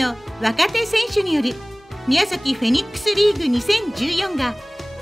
の若手選手による宮崎フェニックスリーグ2014が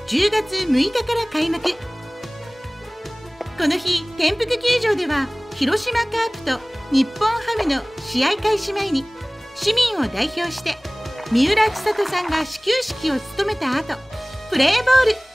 10月6日から開幕。この日天福球場では広島カープと日本ハムの試合開始前に市民を代表して三浦千里さんが始球式を務めた後プレーボール。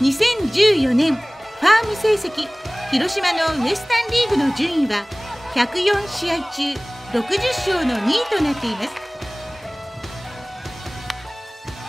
2014年ファーム成績広島のウエスタンリーグの順位は104試合中60勝の2位となっています。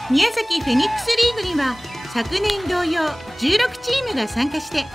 宮崎フェニックスリーグには昨年同様16チームが参加して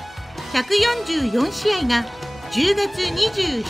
144試合が10月27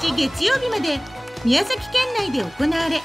日月曜日まで宮崎県内で行われ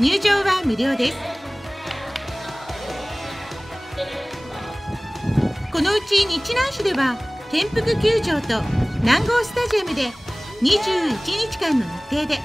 入場は無料です。このうち日南市では転覆球場と南郷スタジアムで21日間の日程で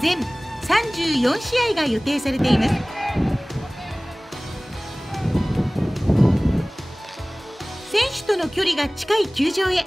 全34試合が予定されています。選手との距離が近い球場へ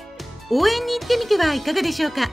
応援に行ってみてはいかがでしょうか。